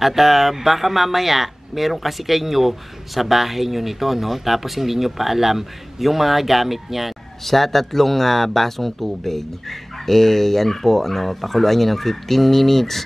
At ah, baka mamaya, meron kasi kayo sa bahay nyo nito, no? Tapos hindi nyo pa alam yung mga gamit niyan. Sa tatlong ah, basong tubig, eh, yan po, ano, pakuluan nyo ng 15 minutes.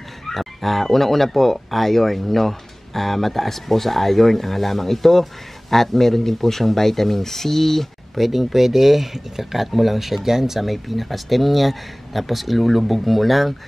Ah, unang-una po, iron, no? Ah, mataas po sa iron ang halamang ito. At meron din po siyang vitamin C. Pwedeng pwede, ikakat mo lang siya dyan sa may pinaka-stem niya. Tapos ilulubog mo lang.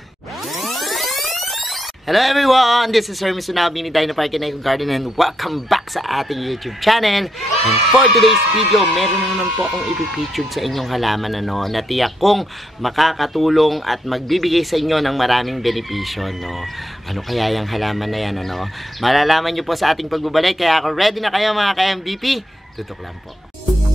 Hello everyone! This is Hermes Sunabi ni Dino Park and Eco Garden and welcome back sa ating YouTube channel. And for today's video, meron na naman po akong ipipictured sa inyong halaman ano, na tiyak kong makakatulong at magbibigay sa inyo ng maraming benepisyo. No? Ano kaya yung halaman na yan? Ano? Malalaman nyo po sa ating pagbubalik. Kaya ako ready na kayo mga ka-MVP. Tutok lang po.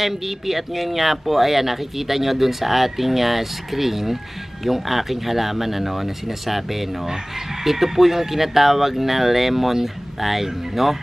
ka-MDP at ngayon nga po, ayan, nakikita nyo dun sa ating ah, screen yung aking halaman ano, na sinasabi, no. Ito po yung tinatawag na lemon thyme, no.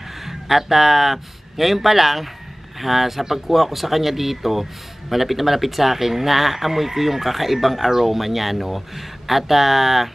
At ah, ngayon pa lang, ha, sa pagkuha ko sa kanya dito, malapit na malapit sa akin, naaamoy ko yung kakaibang aroma niya, no. At ah,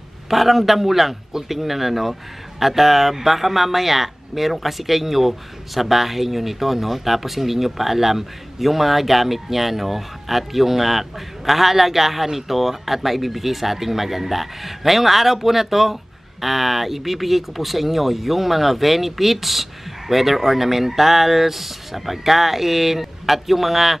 parang damo lang kung tingnan ano. At ah, baka mamaya meron kasi kayo sa bahay nyo nito, no? Tapos hindi nyo pa alam yung mga gamit niya, no? At yung ah, kahalagahan nito at maibibigay sa ating maganda. Ngayong araw po na to, ah, ibibigay ko po sa inyo yung mga benefits, whether ornamentals, sa pagkain, at yung mga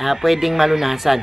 ah, pwedeng malunasan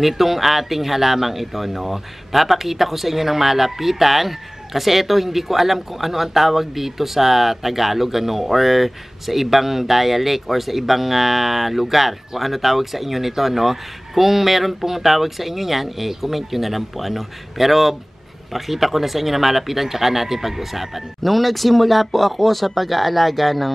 nitong ating halamang ito, no? Papakita ko sa inyo ng malapitan kasi ito hindi ko alam kung ano ang tawag dito sa Tagalog ano or sa ibang dialect or sa ibang ah, lugar. Kung ano tawag sa inyo nito, no? Kung meron pong tawag sa inyo niyan, eh comment niyo na lang po ano. Pero pakita ko na sa inyo na malapitan tsaka natin pag-usapan. Nung nagsimula po ako sa pag-aalaga ng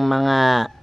mga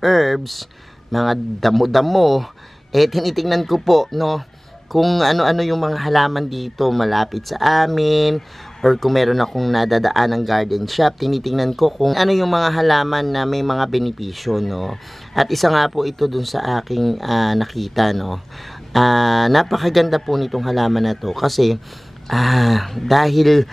herbs, mga damo-damo, eh tinitingnan ko po, no, kung ano-ano yung mga halaman dito malapit sa amin or kung meron akong nadadaan ng garden shop, tinitingnan ko kung ano yung mga halaman na may mga benepisyo, no. At isa nga po ito dun sa aking ah, nakita, no. Ah, napakaganda po nitong halaman na to kasi ah, dahil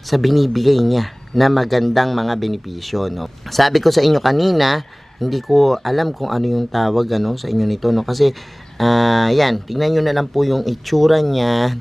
sa binibigay niya na magandang mga benepisyo, no. Sabi ko sa inyo kanina, hindi ko alam kung ano yung tawag ano sa inyo nito, no. Kasi ah, yan, tingnan nyo na lang po yung itsura niya.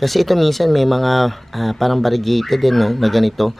Kasi ito minsan may mga ah, parang variegated din, no, na ganito.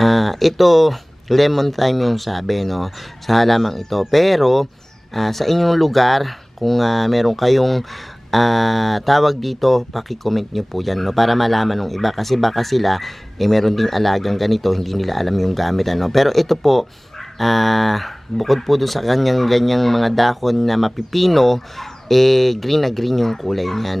Ah, ito lemon thyme yung sabi, no, sa halamang ito. Pero ah, sa inyong lugar, kung ah, meron kayong ah, tawag dito, paki-comment nyo po yan, no, para malaman ng iba. Kasi baka sila, eh, meron ding alagang ganito, hindi nila alam yung gamit, ano. Pero ito po, ah, bukod po doon sa kanyang ganyang mga dahon na mapipino, eh, green na green yung kulay niya,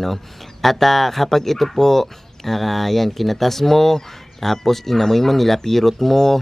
no. At ah, kapag ito po, ah, yan, kinatas mo, tapos inamoy mo, nilapirot mo,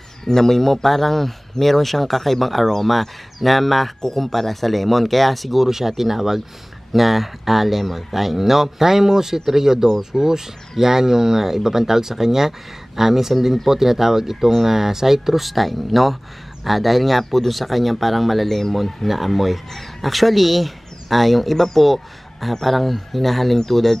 inamoy mo, parang meron siyang kakaibang aroma na makukumpara sa lemon. Kaya siguro siya tinawag na ah, lemon thyme, no? Thymus citriodosus, yan yung ah, iba pang tawag sa kanya. Ah, minsan din po tinatawag itong ah, citrus thyme, no? Ah, dahil nga po dun sa kanyang parang malalemon na amoy. Actually, ah, yung iba po, ah, parang hinahaling tulad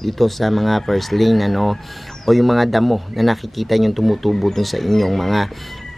ito sa mga first lane, ano, o yung mga damo na nakikita nyo tumutubo dun sa inyong mga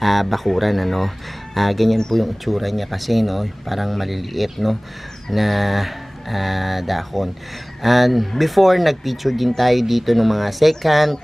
ah, bakuran, ano. Ah, ganyan po yung itsura niya kasi, no, parang maliliit, no, na ah, dahon. And before, nag-feature din tayo dito ng mga second,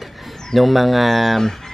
ng mga,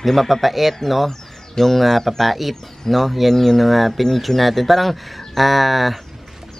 yung mapapait, no, yung ah, papait, no, yan yung mga pinicture natin. Parang, ah,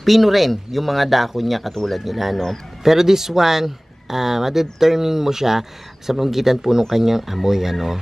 pino rin yung mga dahon niya katulad nila, no. Pero this one, ah, madetermine mo siya sa pamagitan po ng kanyang amoy, ano.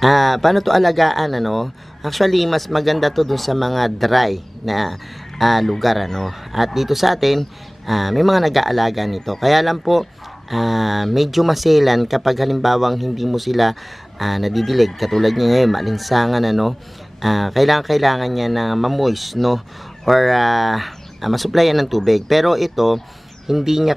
Ah, paano to alagaan, ano? Actually, mas maganda to dun sa mga dry na ah, lugar, ano. At dito sa atin, ah, may mga nag-aalaga nito. Kaya lang po, ah, medyo maselan kapag halimbawang hindi mo sila ah, nadidilig. Katulad niya ngayon, malinsangan, ano. Ah, kailangan kailangan niya na mamoist, no? Or ah, ah, masuplayan ng tubig. Pero ito, hindi niya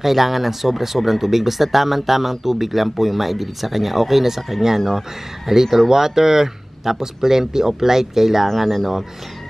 kailangan ng sobra-sobrang tubig. Basta tamang-tamang tubig lang po yung maidilig sa kanya. Okay na sa kanya, no? A little water, Tapos plenty of light kailangan ano.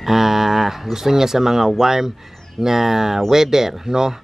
Ah, gusto niya sa mga warm na weather, no?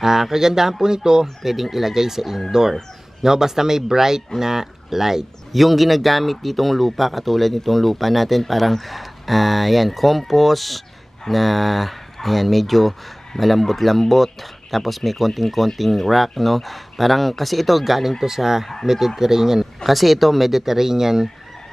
Ah, kagandahan po nito, pwedeng ilagay sa indoor. No, basta may bright na light. Yung ginagamit ditong lupa, katulad nitong lupa natin, parang ah, yan, compost na ayan, medyo malambot-lambot. Tapos may konting-konting rock, no? Parang kasi ito galing to sa Mediterranean. Kasi ito Mediterranean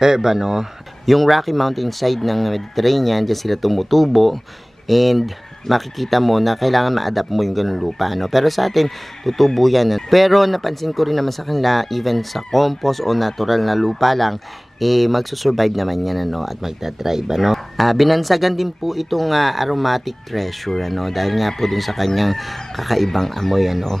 herb, ano? Yung Rocky Mountain side ng Mediterranean, dyan sila tumutubo. And makikita mo na kailangan ma-adapt mo yung ganung lupa, no? Pero sa atin, tutubo yan. Pero napansin ko rin naman sa kanila, even sa compost o natural na lupa lang, eh, magsusurvive naman yan, ano? At magta-thrive, ano? Ah, binansagan din po itong ah, aromatic treasure, ano? Dahil nga po dun sa kanyang kakaibang amoy, ano?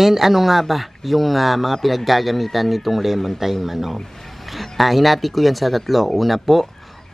And ano nga ba yung ah, mga pinaggagamitan nitong lemon thyme, ano? Ah, hinati ko yan sa tatlo. Una po,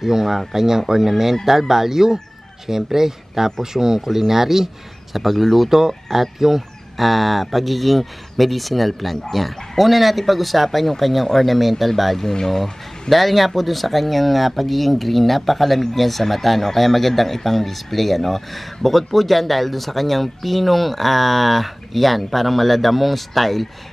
yung ah, kanyang ornamental value, syempre, tapos yung culinary sa pagluluto at yung ah, pagiging medicinal plant niya. Una natin pag-usapan yung kanyang ornamental value, no? Dahil nga po dun sa kanyang ah, pagiging green, napakalamig niyan sa mata, no? Kaya magandang ipang display, ano? Bukod po dyan, dahil dun sa kanyang pinong, ah, yan, parang maladamong style,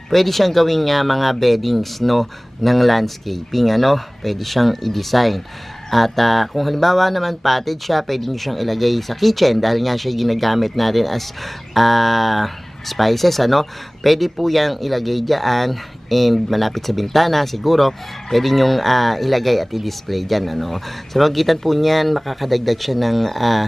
pwede siyang gawing nga mga beddings, no? Ng landscaping, ano? Pwede siyang i-design. At ah, kung halimbawa naman potted siya, pwede nyo siyang ilagay sa kitchen dahil nga siya ginagamit natin as ah, spices, ano. Pwede po yang ilagay diyan and malapit sa bintana siguro. Pwede nyong ah, ilagay at i-display diyan, ano. Sa magitan po niyan, makakadagdag siya ng ah,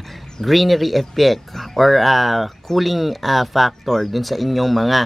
greenery effect or ah, cooling ah, factor dun sa inyong mga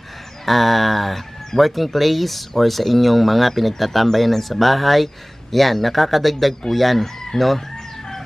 ah, working place or sa inyong mga pinagtatambayanan sa bahay. Yan, nakakadagdag po yan, no?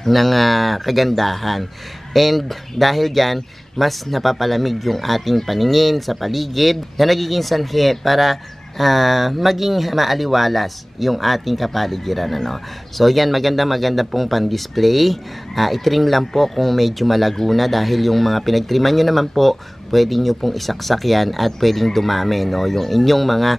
ng ah, kagandahan. And dahil dyan, mas napapalamig yung ating paningin sa paligid na nagiging sanhi para ah, maging maaliwalas yung ating kapaligiran. Ano. So yan, maganda maganda pong pan-display. Ah, itrim lang po kung medyo malago na dahil yung mga pinagtriman nyo naman po, pwede nyo pong isaksak yan at pwedeng dumami no, yung inyong mga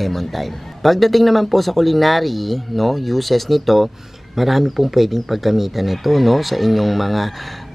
lemon thyme. Pagdating naman po sa culinary, no, uses nito, marami pong pwedeng paggamitan nito no sa inyong mga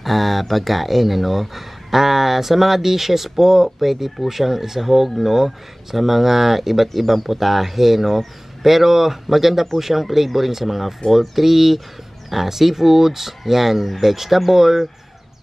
ah, pagkain ano. Ah, sa mga dishes po, pwede po siyang isahog no sa mga iba't ibang putahe no. Pero maganda po siyang flavoring sa mga poultry, ah, seafoods, yan, vegetable,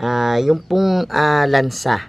ah, yung pong ah, lansa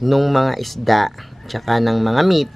nung mga isda tsaka ng mga meat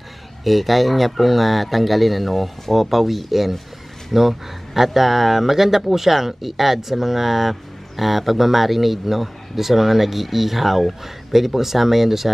eh kaya niya pong ah, tanggalin ano o pawiin no? At ah, maganda po siyang i-add sa mga ah, pagmamarinade no? Do sa mga nag-iihaw. Pwede pong isama yan do sa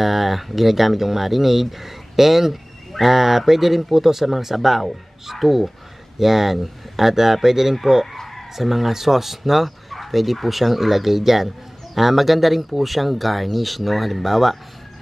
ginagamit yung marinade. And ah, pwede rin po to sa mga sabaw stew. Yan. At ah, pwede rin po sa mga sauce no? Pwede po siyang ilagay dyan. Ah, maganda rin po siyang garnish no? Halimbawa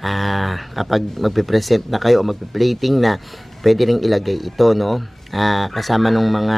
ah, kapag magpe-present na kayo o magpe-plating na pwede ring ilagay ito no? Ah, kasama ng mga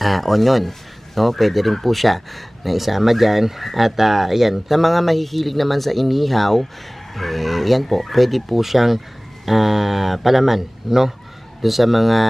ah, onion no? Pwede rin po siya na isama dyan. At ah, ayan sa mga mahihilig naman sa inihaw eh, yan po pwede po siyang ah, palaman no? Dun sa mga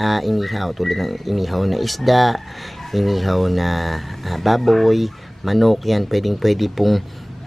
ah, inihaw tulad ng inihaw na isda inihaw na ah, baboy manok yan pwedeng pwede pong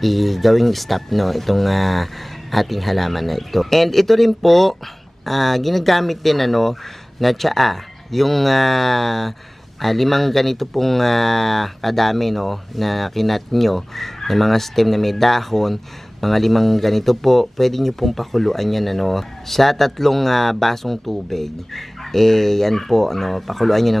i-gawing stop no itong ah, ating halaman na ito. And ito rin po ah, ginagamit din ano na tsaa. Yung ah, ah, limang ganito pong ah, kadami no na kinat nyo. Na mga stem na may dahon mga limang ganito po pwede nyo pong pakuluan yan ano sa tatlong ah, basong tubig. Eh yan po ano pakuluan nyo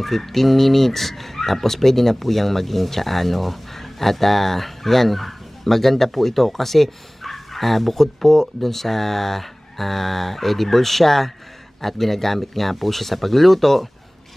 ng 15 minutes tapos pwede na po yung maging tsaa no. At ah, yan maganda po ito kasi ah, bukod po dun sa ah, edible siya at ginagamit nga po siya sa pagluluto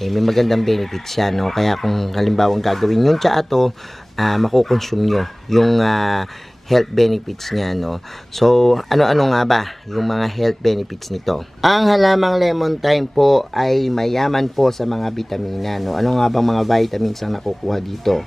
eh, may magandang benefit siya no? Kaya kung halimbawa gagawin yung tsaa to ah, makukonsume nyo yung ah, health benefits niya no? So ano-ano nga ba yung mga health benefits nito? Ang halamang lemon thyme po ay mayaman po sa mga vitamina no? Ano nga bang mga vitamins ang nakukuha dito?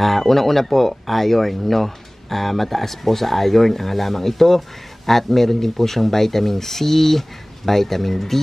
Ah, unang-una po, iron, no? Ah, mataas po sa iron ang halamang ito. At meron din po siyang vitamin C, vitamin D,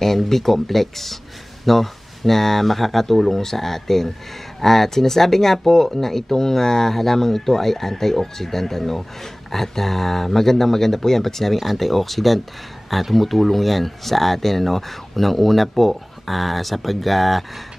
and B complex, no? na makakatulong sa atin. At sinasabi nga po na itong ah, halamang ito ay antioxidant ano. At ah, magandang maganda po 'yan pag sinabing antioxidant. ah, tumutulong 'yan sa atin ano. Unang-una po ah, sa pag ah,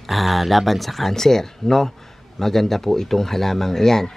ah, laban sa cancer, no? Maganda po itong halamang 'yan.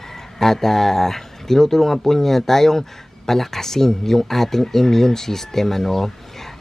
At ah, tinutulungan po niya tayong palakasin yung ating immune system ano.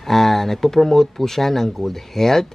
Ah, nagpo-promote po siya ng good health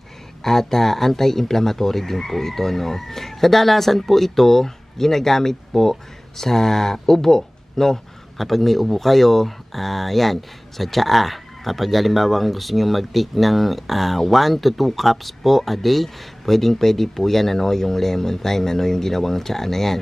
at ah, anti-inflammatory din po ito no. Kadalasan po ito ginagamit po sa ubo no. Kapag may ubo kayo, ah, yan, sa tsaa. Kapag halimbawa gusto niyo mag-take ng 1 to 2 cups po a day, pwedeng pwede po yan ano, yung lemon thyme, ano, yung ginawang tsaa na yan.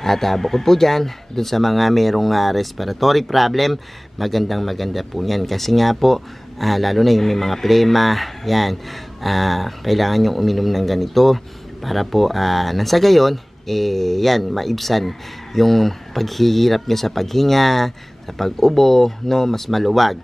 At ah, bukod po dyan, dun sa mga merong ah, respiratory problem, magandang maganda po yan. Kasi nga po, ah, lalo na yung may mga plema, yan, ah, kailangan yung uminom ng ganito para po ah, nang sa gayon, eh, yan, maibsan yung paghihirap nyo sa paghinga, sa pag-ubo, no, mas maluwag.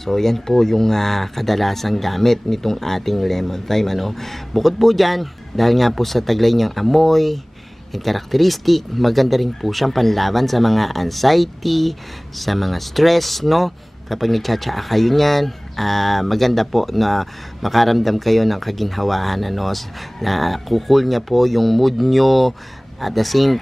So, yan po yung ah, kadalasang gamit nitong ating lemon thyme, ano. Bukod po dyan, dahil nga po sa taglay niyang amoy, and characteristic, maganda rin po siyang panlaban sa mga anxiety, sa mga stress, no? Kapag nagtsatsaa kayo niyan, ah, maganda po na makaramdam kayo ng kaginhawahan, ano, na kukul niya po yung mood nyo, at the same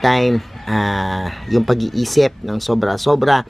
time, ah, yung pag-iisip ng sobra-sobra,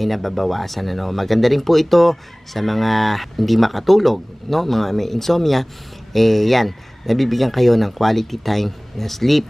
ay nababawasan ano. Maganda rin po ito sa mga hindi makatulog, no? Mga may insomnia, eh yan, nabibigyan kayo ng quality time na sleep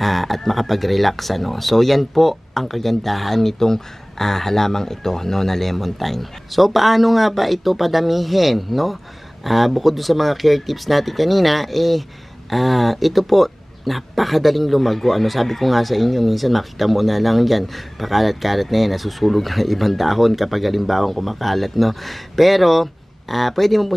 ah, at makapag-relax ano. So yan po ang kagandahan nitong ah, halamang ito no na lemon thyme. So paano nga ba ito padamihin, no? Ah, bukod sa mga care tips natin kanina, eh ah, ito po napakadaling lumago. Ano sabi ko nga sa inyo, minsan makita mo na lang diyan, pakalat-kalat na yan, nasusulog na ibang dahon kapag halimbawang kumakalat, no. Pero ah, pwede mo po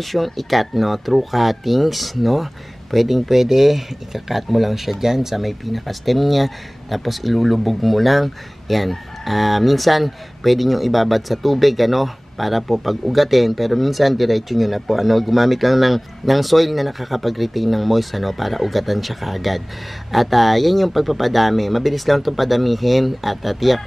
siyang ikat, no, through cuttings, no. Pwedeng pwede, ikakat mo lang siya dyan sa may pinaka-stem niya, tapos ilulubog mo lang, yan. Ah, minsan, pwede nyo ibabad sa tubig, ano, para po pag ugatin pero minsan diretso nyo na po ano gumamit lang ng ng soil na nakakapag-retain ng moist ano para ugatan siya kaagad. At ah, yan yung pagpapadami. Mabilis lang itong padamihin at ah, tiyak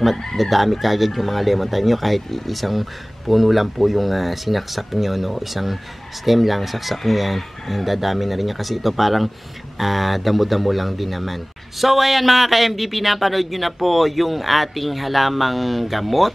madadami kaagad yung mga lemon thyme nyo kahit isang puno lang po yung ah, sinaksak nyo no? Isang stem lang saksak nyo yan yung dadami na rin yan kasi ito parang ah, damo-damo lang din naman. So ayan mga ka-MDP napanood nyo na po yung ating halamang gamot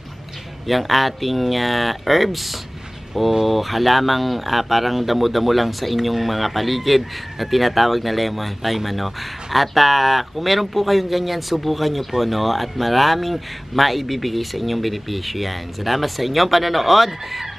yung ating ah, herbs o halamang ah, parang damo-damo lang sa inyong mga paligid na tinatawag na lemon thyme ano. At ah, kung meron po kayong ganyan, subukan nyo po no at maraming maibibigay sa inyong benepisyo yan. Salamat sa inyong panonood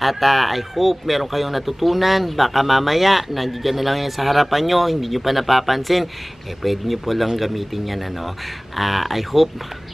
at ah, I hope meron kayong natutunan. Baka mamaya nandiyan na lang yan sa harapan nyo, hindi nyo pa napapansin, eh pwede nyo po lang gamitin yan ano. Ah, I hope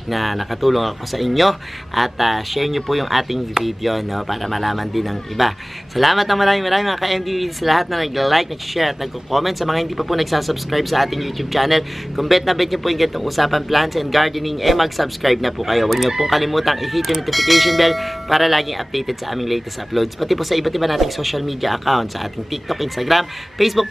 na nakatulong ako sa inyo at ah, share nyo po yung ating video no para malaman din ng iba. Salamat ng maraming maraming mga ka-MDV sa lahat na nag-like, nag-share at nag-comment sa mga hindi pa po nagsasubscribe sa ating YouTube channel. Kung bet na bet nyo po yung ganitong usapan plants and gardening, eh mag-subscribe na po kayo. Huwag nyo pong kalimutang i-hit yung notification bell para laging updated sa aming latest uploads. Pati po sa iba't iba nating social media accounts sa ating TikTok, Instagram, Facebook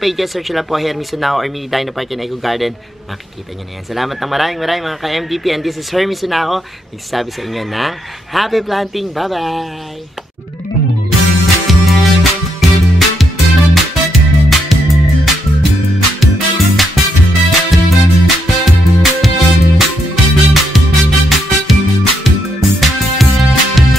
pages, search lang po Hermes Sunao or Mini Dino Park and Eco Garden. Makikita nyo na yan. Salamat ng maraming maraming mga ka-MDP and this is Hermes Sunao. Nagsasabi sa inyo ng Happy Planting! Bye-bye!